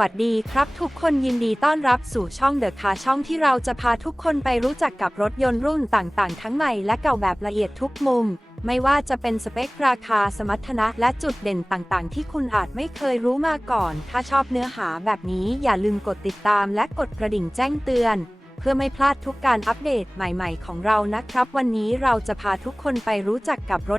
วัสดีครับทุกคนยินดีต้อนรับสู่ช่องเดอะคาช่องที่เราจะพาทุกคนไปรู้จักกับรถยนต์รุ่นต่างๆ ทั้งใหม่และเก่าแบบละเอียดทุกมุม ไม่ว่าจะเป็นสเปคราคาสมรรถนะและจุดเด่นต่างๆ ที่คุณอาจไม่เคยรู้มาก่อน ถ้าชอบเนื้อหาแบบนี้อย่าลืมกดติดตามและกดกระดิ่งแจ้งเตือน เพื่อไม่พลาดทุกการอัปเดตใหม่ๆ ของเรานะครับ วันนี้เราจะพาทุกคนไปรู้จักกับร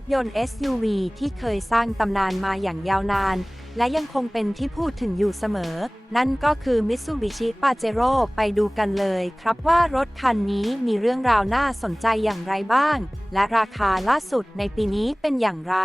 ถยนต์ SUV ที่เคยสร้างตำนานมาอย่างยาวนาน และยังคงเป็นที่พูดถึงอยู่เสมอ นั่นก็คือ Mitsubishi Pajero ไปดูกันเลยครับว่ารถคันนี้มีเรื่องราวน่าสนใจอย่างไรบ้าง และราคาล่าสุดในปีนี้เป็นอย่างไร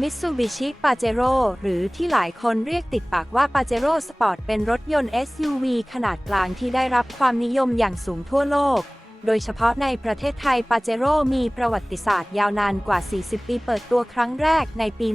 Mitsubishi Pajero หรือที่หลายคนเรียกติดปากว่า Pajero Sport เป็นรถยนต์ SUV ขนาดกลางที่ได้รับความนิยมอย่างสูงทั่วโลก โดยเฉพาะในประเทศไทย Pajero มีประวัติศาสตร์ยาวนานกว่า 40 ปีเปิดตัวครั้งแรกในปี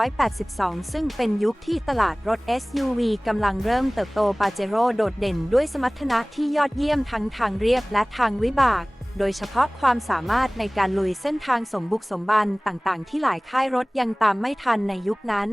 1982 ซึ่งเป็นยุคที่ตลาดรถ SUV กำลังเริ่มเติบโต Pajero โดดเด่นด้วยสมรรถนะที่ยอดเยี่ยมทั้งทางเรียบและทางวิบากโดยเฉพาะความสามารถในการลุยเส้นทางสมบุกสมบันต่างๆ ที่หลายค่ายรถยังตามไม่ทันในยุคนั้น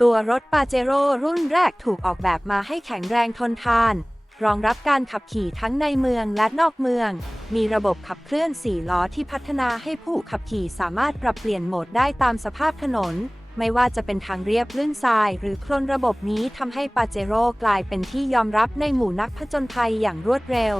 ตัวรถปาเจโร่รุ่นแรกถูกออกแบบมาให้แข็งแรงทนทาน รองรับการขับขี่ทั้งในเมืองและนอกเมือง มีระบบขับเคลื่อน 4 ล้อที่พัฒนาให้ผู้ขับขี่สามารถปรับเปลี่ยนโหมดได้ตามสภาพถนน ไม่ว่าจะเป็นทางเรียบลื่นทราย หรือโคลนระบบนี้ทำให้ปาเจโร่กลายเป็นที่ยอมรับในหมู่นักผจญภัยอย่างรวดเร็ว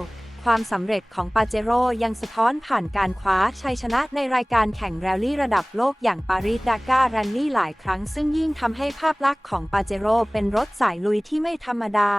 ความสำเร็จของปาเจโร่ยังสะท้อนผ่านการคว้าชัยชนะในรายการแข่งแรลลี่ระดับโลกอย่างปารีสดาการ์แรลลี่หลายครั้ง ซึ่งยิ่งทำให้ภาพลักษณ์ของปาเจโร่เป็นรถสายลุยที่ไม่ธรรมดา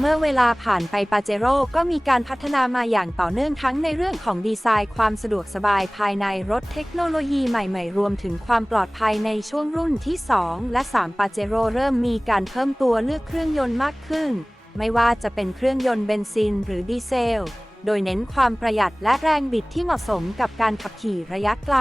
เมื่อเวลาผ่านไปปาเจโร่ก็มีการพัฒนามาอย่างต่อเนื่องทั้งในเรื่องของดีไซน์ความสะดวกสบายภายในรถเทคโนโลยีใหม่ๆ รวมถึงความปลอดภัยในช่วงรุ่นที่ 2 และ 3 ปาเจโร่เริ่มมีการเพิ่มตัวเลือกเครื่องยนต์มากขึ้น ไม่ว่าจะเป็นเครื่องยนต์เบนซินหรือดีเซล โดยเน้นความประหยัดและแรงบิดที่เหมาะสมกับการขับขี่ระยะไกล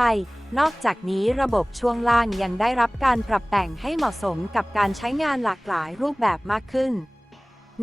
นอกจากนี้ระบบช่วงล่างยังได้รับการปรับแต่งให้เหมาะสมกับการใช้งานหลากหลายรูปแบบมากขึ้น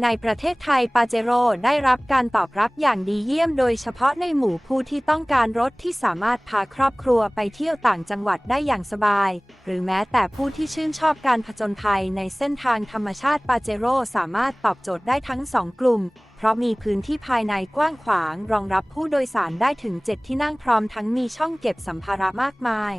ในประเทศไทยปาเจโร่ได้รับการตอบรับอย่างดีเยี่ยมโดยเฉพาะในหมู่ผู้ที่ต้องการรถที่สามารถพาครอบครัวไปเที่ยวต่างจังหวัดได้อย่างสบาย หรือแม้แต่ผู้ที่ชื่นชอบการผจญภัยในเส้นทางธรรมชาติปาเจโร่สามารถตอบโจทย์ได้ทั้ง2กลุ่ม เพราะมีพื้นที่ภายในกว้างขวาง รองรับผู้โดยสารได้ถึง 7 ที่นั่งพร้อมทั้งมีช่องเก็บสัมภาระมากมาย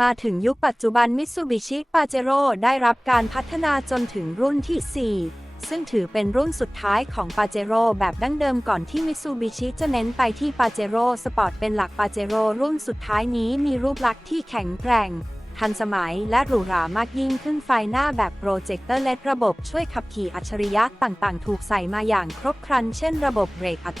มาถึงยุคปัจจุบันมิตซูบิชิปาเจโร่ได้รับการพัฒนาจนถึงรุ่นที่ 4 ซึ่งถือเป็นรุ่นสุดท้ายของปาเจโร่แบบดั้งเดิมก่อนที่มิตซูบิชิจะเน้นไปที่ปาเจโร่สปอร์ตเป็นหลักปาเจโร่รุ่นสุดท้ายนี้มีรูปลักษณ์ที่แข็งแกร่ง ทันสมัยและหรูหรามากยิ่งขึ้นไฟหน้าแบบโปรเจคเตอร์เลดระบบช่วยขับขี่อัจฉริยะต่างๆ ถูกใส่มาอย่างครบครัน เช่นระบบเบรกอัต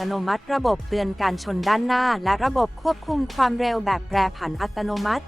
โนมัติ ระบบเตือนการชนด้านหน้า และระบบควบคุมความเร็วแบบแปรผันอัตโนมัติ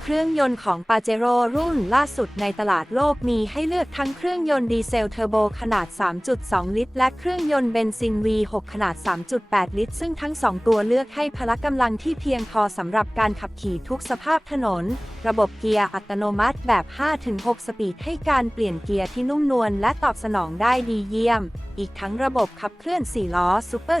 เครื่องยนต์ของปาเจโร่รุ่นล่าสุดในตลาดโลกมีให้เลือกทั้งเครื่องยนต์ดีเซลเทอร์โบขนาด 3.2 ลิตร และเครื่องยนต์เบนซิน V6 ขนาด 3.8 ลิตร ซึ่งทั้ง 2 ตัวเลือกให้พละกำลังที่เพียงพอสำหรับการขับขี่ทุกสภาพถนน ระบบเกียร์อัตโนมัติแบบ 5-6 สปีดให้การเปลี่ยนเกียร์ที่นุ่มนวลและตอบสนองได้ดีเยี่ยม อีกทั้งระบบขับเคลื่อน 4 ล้อ Super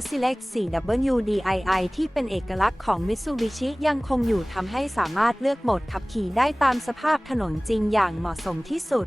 Select 4WDII ที่เป็นเอกลักษณ์ของ Mitsubishi ยังคงอยู่ทำให้สามารถเลือกโหมดดขับขี่ได้ตามสภาพถนนจริงอย่างเหมาะสมที่สุด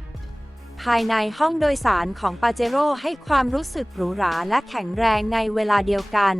ภายในห้องโดยสารของปาเจโร่ให้ความรู้สึกหรูหราและแข็งแรงในเวลาเดียวกัน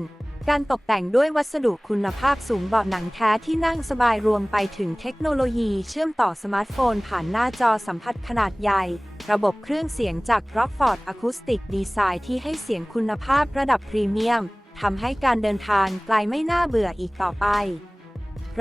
การตกแต่งด้วยวัสดุคุณภาพสูงเบาะหนังแท้ที่นั่งสบายรวมไปถึงเทคโนโลยีเชื่อมต่อสมาร์ทโฟนผ่านหน้าจอสัมผัสขนาดใหญ่ ระบบเครื่องเสียงจาก Rockford Acoustic Design ที่ให้เสียงคุณภาพระดับพรีเมียมทำให้การเดินทางไกลไม่น่าเบื่ออีกต่อไป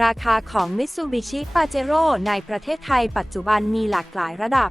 ราคาของ Mitsubishi Pajero ในประเทศไทยปัจจุบันมีหลากหลายระดับ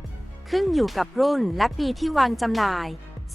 ขึ้นอยู่กับรุ่นและปีที่วางจำหน่าย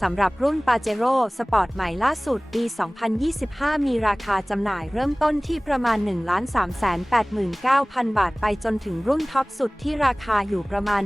สำหรับรุ่น Pajero Sport ใหม่ล่าสุดปี 2025 มีราคาจำหน่ายเริ่มต้นที่ประมาณ 1,389,000 บาท ไปจนถึงรุ่นท็อปสุดที่ราคาอยู่ประมาณ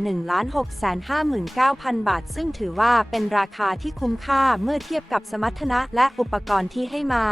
1,659,000 บาท ซึ่งถือว่าเป็นราคาที่คุ้มค่าเมื่อเทียบกับสมรรถนะและอุปกรณ์ที่ให้มา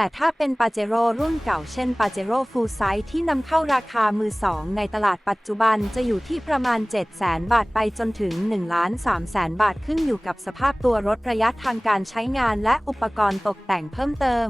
แต่ถ้าเป็นปาเจโร่รุ่นเก่าเช่นปาเจโร่ฟูลไซส์ที่นำเข้าราคามือสองในตลาดปัจจุบันจะอยู่ที่ประมาณ 7 0 0 0 0 บาทไปจนถึง1ล้าน3แสนบาทขึ้นอยู่กับสภาพตัวรถระยะทางการใช้งานและอุปกรณ์ตกแต่งเพิ่มเติม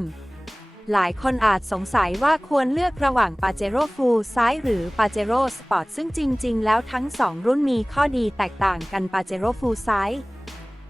หลายคนอาจสงสัยว่าควรเลือกระหว่าง Pajero Full Size หรือ Pajero Sport ซึ่งจริง ๆ แล้วทั้ง 2 รุ่นมีข้อดีแตกต่างกัน Pajero Full Size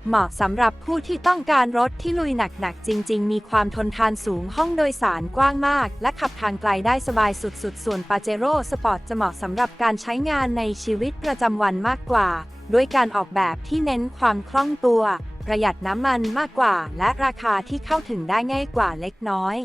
เหมาะสำหรับผู้ที่ต้องการรถที่ลุยหนักๆ จริง ๆ มีความทนทานสูงห้องโดยสารกว้างมาก และขับทางไกลได้สบายสุดๆ ส่วน Pajero Sport จะเหมาะสำหรับการใช้งานในชีวิตประจำวันมากกว่า ด้วยการออกแบบที่เน้นความคล่องตัว ประหยัดน้ำมันมากกว่า และราคาที่เข้าถึงได้ง่ายกว่าเล็กน้อย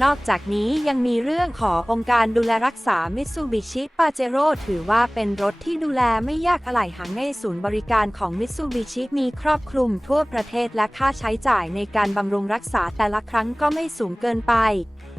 นอกจากนี้ยังมีเรื่องขององค์การดูแลรักษา Mitsubishi Pajero ถือว่าเป็นรถที่ดูแลไม่ยากอะไหล่หาง่ายศูนย์บริการของ Mitsubishi มีครอบคลุมทั่วประเทศและค่าใช้จ่ายในการบำรุงรักษาแต่ละครั้งก็ไม่สูงเกินไป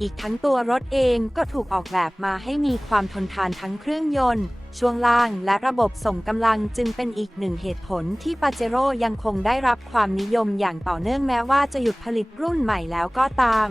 อีกทั้งตัวรถเองก็ถูกออกแบบมาให้มีความทนทานทั้งเครื่องยนต์ ช่วงล่างและระบบส่งกำลังจึงเป็นอีกหนึ่งเหตุผลที่ปาเจโร่ยังคงได้รับความนิยมอย่างต่อเนื่องแม้ว่าจะหยุดผลิตรุ่นใหม่แล้วก็ตาม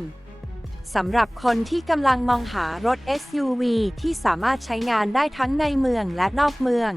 สำหรับคนที่กำลังมองหารถ SUV ที่สามารถใช้งานได้ทั้งในเมืองและนอกเมือง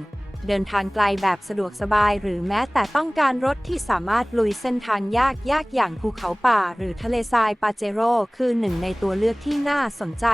เดินทางไกลแบบสะดวกสบาย หรือแม้แต่ต้องการรถที่สามารถลุยเส้นทางยากยากอย่างภูเขาป่า หรือทะเลทรายปาเจโร่คือหนึ่งในตัวเลือกที่น่าสนใจ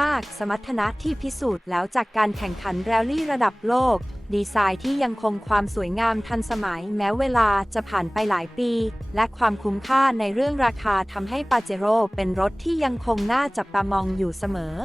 มาก ๆ สมรรถนะที่พิสูจน์แล้วจากการแข่งขันแรลลี่ระดับโลก ดีไซน์ที่ยังคงความสวยงามทันสมัย แม้เวลาจะผ่านไปหลายปี และความคุ้มค่าในเรื่องราคาทำให้ปาเจโร่เป็นรถที่ยังคงน่าจับตามองอยู่เสมอ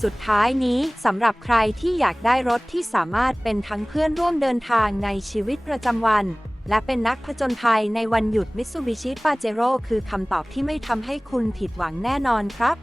สุดท้ายนี้สำหรับใครที่อยากได้รถที่สามารถเป็นทั้งเพื่อนร่วมเดินทางในชีวิตประจำวัน และเป็นนักผจญภัยในวันหยุด Mitsubishi Pajero คือคำตอบที่ไม่ทำให้คุณผิดหวังแน่นอนครับ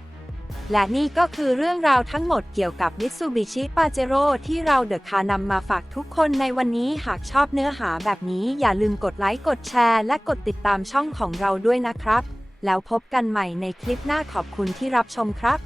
และนี่ก็คือเรื่องราวทั้งหมดเกี่ยวกับ Mitsubishi Pajero ที่เราเดอะคานำมาฝากทุกคนในวันนี้หากชอบเนื้อหาแบบนี้อย่าลืมกดไลค์กดแชร์ และกดติดตามช่องของเราด้วยนะครับ แล้วพบกันใหม่ในคลิปหน้าขอบคุณที่รับชมครับ